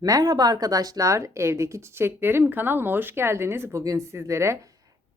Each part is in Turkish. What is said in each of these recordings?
Merhaba arkadaşlar, evdeki çiçeklerim kanalıma hoş geldiniz. Bugün sizlere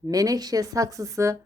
menekşe saksısı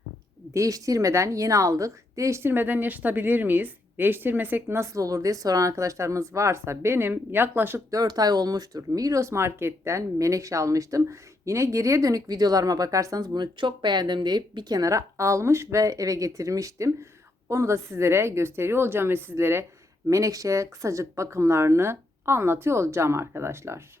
değiştirmeden yeni aldık. Değiştirmeden yaşatabilir miyiz? Değiştirmesek nasıl olur diye soran arkadaşlarımız varsa benim yaklaşık 4 ay olmuştur. Migros Market'ten menekşe almıştım. Yine geriye dönük videolarıma bakarsanız bunu çok beğendim deyip bir kenara almış ve eve getirmiştim. Onu da sizlere gösteriyor olacağım ve sizlere menekşe kısacık bakımlarını anlatıyor olacağım arkadaşlar.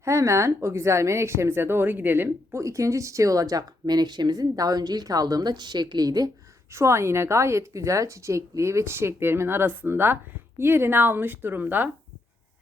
Hemen o güzel menekşemize doğru gidelim. Bu ikinci çiçeği olacak menekşemizin. Daha önce ilk aldığımda çiçekliydi. Şu an yine gayet güzel çiçekli ve çiçeklerimin arasında yerini almış durumda.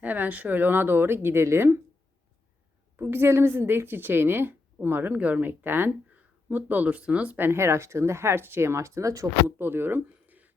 Hemen şöyle ona doğru gidelim. Bu güzelimizin de ilk çiçeğini umarım görmekten mutlu olursunuz. Ben her açtığında, her çiçeğim açtığında çok mutlu oluyorum.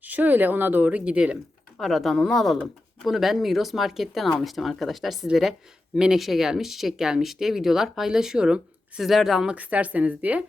Şöyle ona doğru gidelim. Aradan onu alalım. Bunu ben Migros Market'ten almıştım arkadaşlar. Sizlere menekşe gelmiş, çiçek gelmiş diye videolar paylaşıyorum. Sizler de almak isterseniz diye.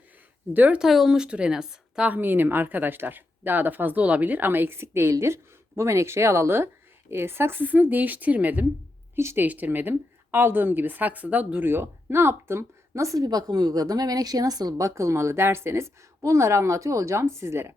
4 ay olmuştur en az. Tahminim arkadaşlar. Daha da fazla olabilir ama eksik değildir. Bu menekşeyi alalı. E, saksısını değiştirmedim. Hiç değiştirmedim. Aldığım gibi saksıda duruyor. Ne yaptım? Nasıl bir bakım uyguladım ve menekşeye nasıl bakılmalı derseniz bunları anlatıyor olacağım sizlere.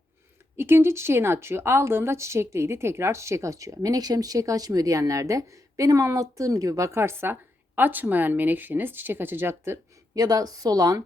İkinci çiçeğini açıyor. Aldığımda çiçekliydi. Tekrar çiçek açıyor. Menekşem çiçek açmıyor diyenler de benim anlattığım gibi bakarsa açmayan menekşeniz çiçek açacaktır. Ya da solan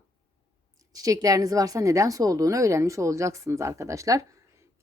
çiçekleriniz varsa neden solduğunu öğrenmiş olacaksınız arkadaşlar.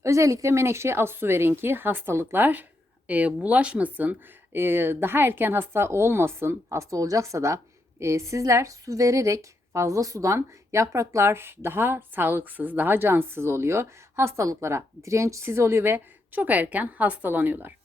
Özellikle menekşeye az su verin ki hastalıklar e, bulaşmasın. E, daha erken hasta olmasın. Hasta olacaksa da e, sizler su vererek fazla sudan yapraklar daha sağlıksız, daha cansız oluyor. Hastalıklara dirençsiz oluyor ve çok erken hastalanıyorlar.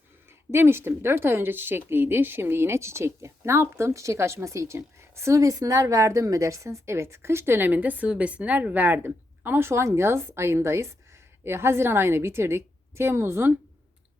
Demiştim 4 ay önce çiçekliydi. Şimdi yine çiçekli. Ne yaptım çiçek açması için? Sıvı besinler verdim mi dersiniz? Evet kış döneminde sıvı besinler verdim. Ama şu an yaz ayındayız. Ee, Haziran ayını bitirdik. Temmuz'un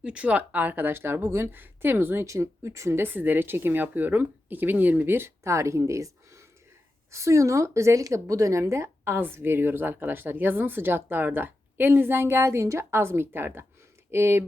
3'ü arkadaşlar bugün Temmuz'un için 3'ünde sizlere çekim yapıyorum. 2021 tarihindeyiz. Suyunu özellikle bu dönemde az veriyoruz arkadaşlar. Yazın sıcaklarda. Elinizden geldiğince az miktarda. Ee,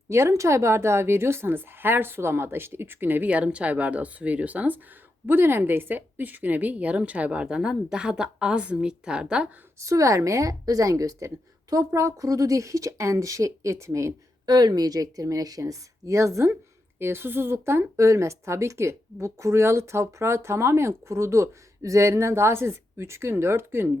yarım çay bardağı veriyorsanız her sulamada işte 3 güne bir yarım çay bardağı su veriyorsanız bu dönemde ise 3 güne bir yarım çay bardağından daha da az miktarda su vermeye özen gösterin. Toprağı kurudu diye hiç endişe etmeyin. Ölmeyecektir menekşeniz. Yazın e, susuzluktan ölmez. Tabii ki bu kuruyalı toprağı tamamen kurudu. Üzerinden daha siz 3 gün 4 gün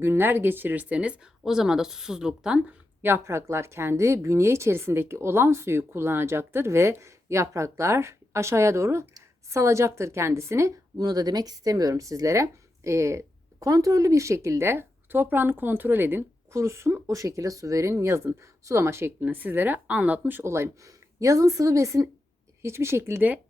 günler geçirirseniz o zaman da susuzluktan yapraklar kendi bünye içerisindeki olan suyu kullanacaktır ve yapraklar aşağıya doğru salacaktır kendisini. Bunu da demek istemiyorum sizlere. E, kontrollü bir şekilde toprağını kontrol edin. Kurusun o şekilde su verin yazın. Sulama şeklini sizlere anlatmış olayım. Yazın sıvı besin hiçbir şekilde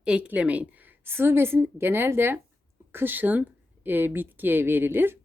eklemeyin. Sıvı besin genelde kışın e, bitkiye verilir.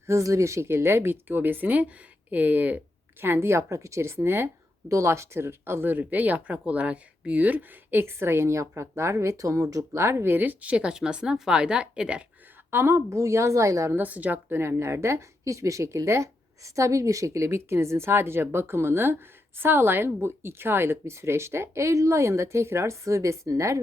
Hızlı bir şekilde bitki o besini e, kendi yaprak içerisine dolaştırır, alır ve yaprak olarak büyür. Ekstra yeni yapraklar ve tomurcuklar verir. Çiçek açmasına fayda eder. Ama bu yaz aylarında sıcak dönemlerde hiçbir şekilde stabil bir şekilde bitkinizin sadece bakımını sağlayın bu 2 aylık bir süreçte. Eylül ayında tekrar sıvı besinler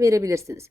verebilirsiniz.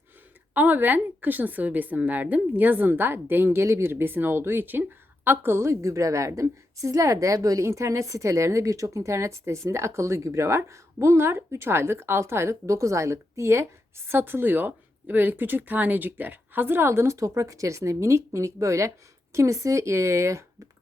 Ama ben kışın sıvı besin verdim. Yazında dengeli bir besin olduğu için akıllı gübre verdim. Sizler de böyle internet sitelerinde birçok internet sitesinde akıllı gübre var. Bunlar 3 aylık, 6 aylık, 9 aylık diye satılıyor. Böyle küçük tanecikler. Hazır aldığınız toprak içerisinde minik minik böyle kimisi e,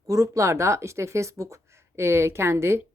gruplarda işte Facebook e, kendi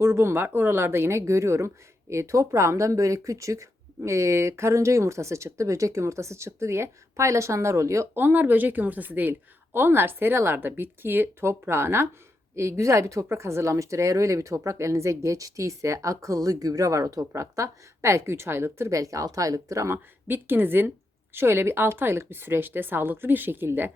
grubum var. Oralarda yine görüyorum. E, toprağımdan böyle küçük e, karınca yumurtası çıktı, böcek yumurtası çıktı diye paylaşanlar oluyor. Onlar böcek yumurtası değil. Onlar seralarda bitkiyi toprağına e, güzel bir toprak hazırlamıştır. Eğer öyle bir toprak elinize geçtiyse akıllı gübre var o toprakta. Belki 3 aylıktır, belki 6 aylıktır ama bitkinizin şöyle bir 6 aylık bir süreçte sağlıklı bir şekilde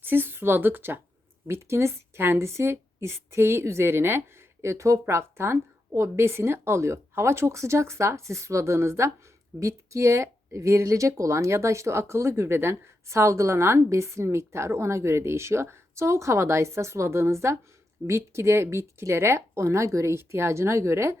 siz suladıkça bitkiniz kendisi isteği üzerine e, topraktan o besini alıyor. Hava çok sıcaksa siz suladığınızda bitkiye verilecek olan ya da işte akıllı gübreden salgılanan besin miktarı ona göre değişiyor. Soğuk havadaysa suladığınızda bitkide bitkilere ona göre ihtiyacına göre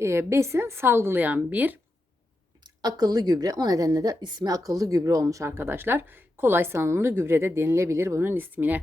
e, besin salgılayan bir akıllı gübre. O nedenle de ismi akıllı gübre olmuş arkadaşlar. Kolay salınımlı gübre de denilebilir bunun ismine.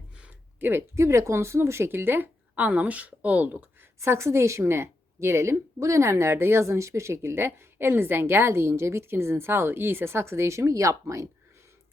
Evet gübre konusunu bu şekilde anlamış olduk. Saksı değişimine gelelim. Bu dönemlerde yazın hiçbir şekilde elinizden geldiğince bitkinizin sağlığı iyiyse saksı değişimi yapmayın.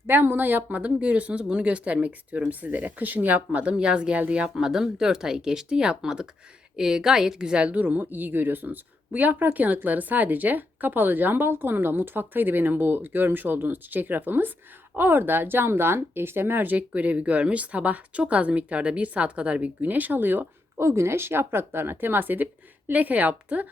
Ben buna yapmadım. Görüyorsunuz bunu göstermek istiyorum sizlere. Kışın yapmadım. Yaz geldi yapmadım. 4 ay geçti yapmadık. Ee, gayet güzel durumu iyi görüyorsunuz. Bu yaprak yanıkları sadece kapalı cam balkonumda mutfaktaydı benim bu görmüş olduğunuz çiçek rafımız. Orada camdan işte mercek görevi görmüş. Sabah çok az miktarda bir saat kadar bir güneş alıyor. O güneş yapraklarına temas edip leke yaptı.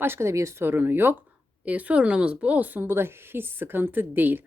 Başka da bir sorunu yok. Ee, sorunumuz bu olsun. Bu da hiç sıkıntı değil.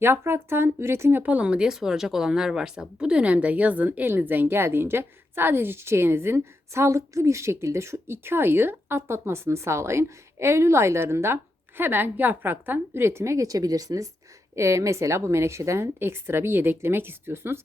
Yapraktan üretim yapalım mı diye soracak olanlar varsa bu dönemde yazın elinizden geldiğince sadece çiçeğinizin sağlıklı bir şekilde şu iki ayı atlatmasını sağlayın. Eylül aylarında hemen yapraktan üretime geçebilirsiniz. Ee, mesela bu menekşeden ekstra bir yedeklemek istiyorsunuz.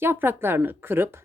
Yapraklarını kırıp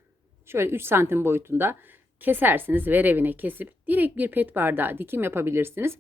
şöyle 3 santim boyutunda kesersiniz verevine kesip direkt bir pet bardağı dikim yapabilirsiniz.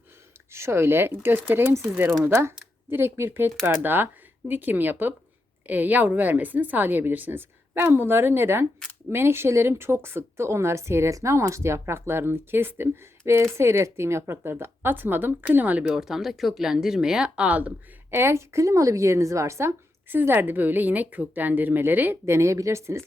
Şöyle göstereyim sizlere onu da. Direkt bir pet bardağı dikim yapıp e, yavru vermesini sağlayabilirsiniz. Ben bunları neden? Menekşelerim çok sıktı. Onları seyretme amaçlı yapraklarını kestim. Ve seyrettiğim yaprakları da atmadım. Klimalı bir ortamda köklendirmeye aldım. Eğer ki klimalı bir yeriniz varsa sizler de böyle yine köklendirmeleri deneyebilirsiniz.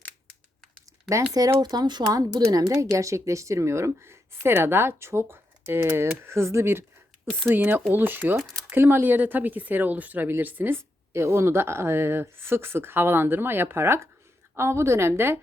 Ben sera ortamı şu an bu dönemde gerçekleştirmiyorum. Serada çok e, hızlı bir ısı yine oluşuyor. Klimalı yerde tabii ki sera oluşturabilirsiniz. E, onu da e, sık sık havalandırma yaparak. Ama bu dönemde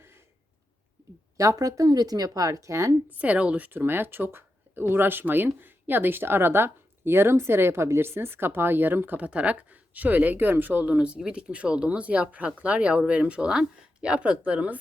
yapraktan üretim yaparken sera oluşturmaya çok uğraşmayın. Ya da işte arada yarım sera yapabilirsiniz. Kapağı yarım kapatarak şöyle görmüş olduğunuz gibi dikmiş olduğumuz yapraklar yavru vermiş olan yapraklarımız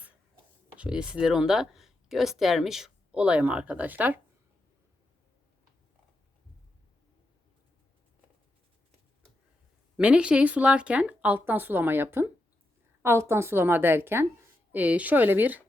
şöyle sizlere onu da göstermiş olayım arkadaşlar. Menekşeyi sularken alttan sulama yapın. Alttan sulama derken e, şöyle bir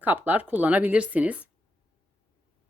kaplar kullanabilirsiniz.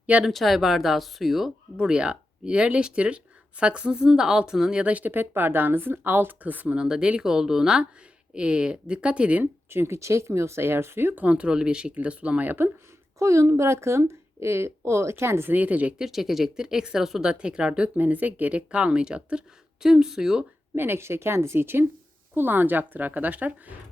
Yarım çay bardağı suyu buraya yerleştirir. Saksınızın da altının ya da işte pet bardağınızın alt kısmının da delik olduğuna e, dikkat edin. Çünkü çekmiyorsa eğer suyu kontrollü bir şekilde sulama yapın. Koyun bırakın e, o kendisine yetecektir, çekecektir. Ekstra suda tekrar dökmenize gerek kalmayacaktır. Tüm suyu menekşe kendisi için kullanacaktır arkadaşlar.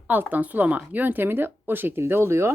Alttan sulama yöntemi de o şekilde oluyor.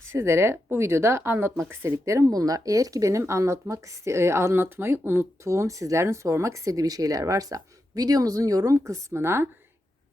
Sizlere bu videoda anlatmak istediklerim bunlar. Eğer ki benim anlatmak anlatmayı unuttuğum, sizlerin sormak istediği bir şeyler varsa videomuzun yorum kısmına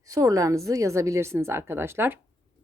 sorularınızı yazabilirsiniz arkadaşlar.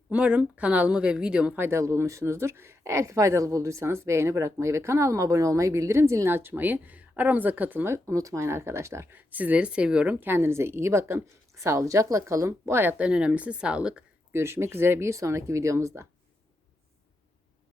Umarım kanalımı ve videomu faydalı bulmuşsunuzdur. Eğer ki faydalı bulduysanız beğeni bırakmayı ve kanalıma abone olmayı, bildirim zilini açmayı, aramıza katılmayı unutmayın arkadaşlar. Sizleri seviyorum. Kendinize iyi bakın. Sağlıcakla kalın. Bu hayatta en önemlisi sağlık. Görüşmek üzere bir sonraki videomuzda.